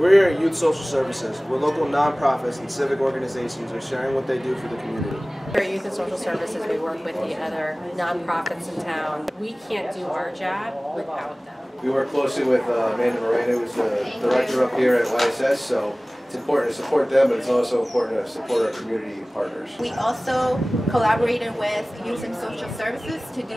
We're here at Youth Social Services, where local nonprofits and civic organizations are sharing what they do for the community. Here at Youth and Social Services, we work with the other nonprofits in town. We can't do our job without them. We work closely with uh, Amanda Moreno, who's the director up here at YSS, so it's important to support them, but it's also important to support our community partners. We also collaborated with Youth and Social Services to do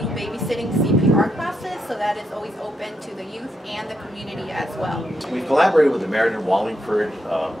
babysitting CPR classes, so that is always open to the youth and the community as well. We've collaborated with the Meriden Wallingford uh,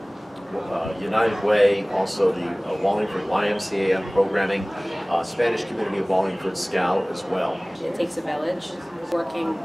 uh, United Way, also the uh, Wallingford YMCA on programming, uh, Spanish Community of Wallingford Scout as well. It takes a village working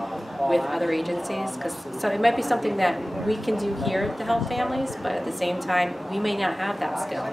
with other agencies because so it might be something that we can do here to help families, but at the same time, we may not have that skill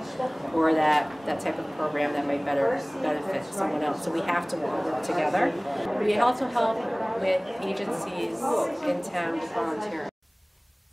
or that, that type of program that might better benefit someone else. So we have to work together. We also help with agencies in town volunteering.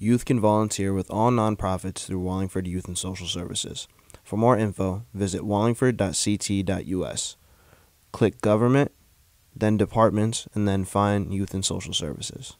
Youth can volunteer with all nonprofits through Wallingford Youth and Social Services. For more info, visit wallingford.ct.us. Click Government, then Departments, and then find Youth and Social Services.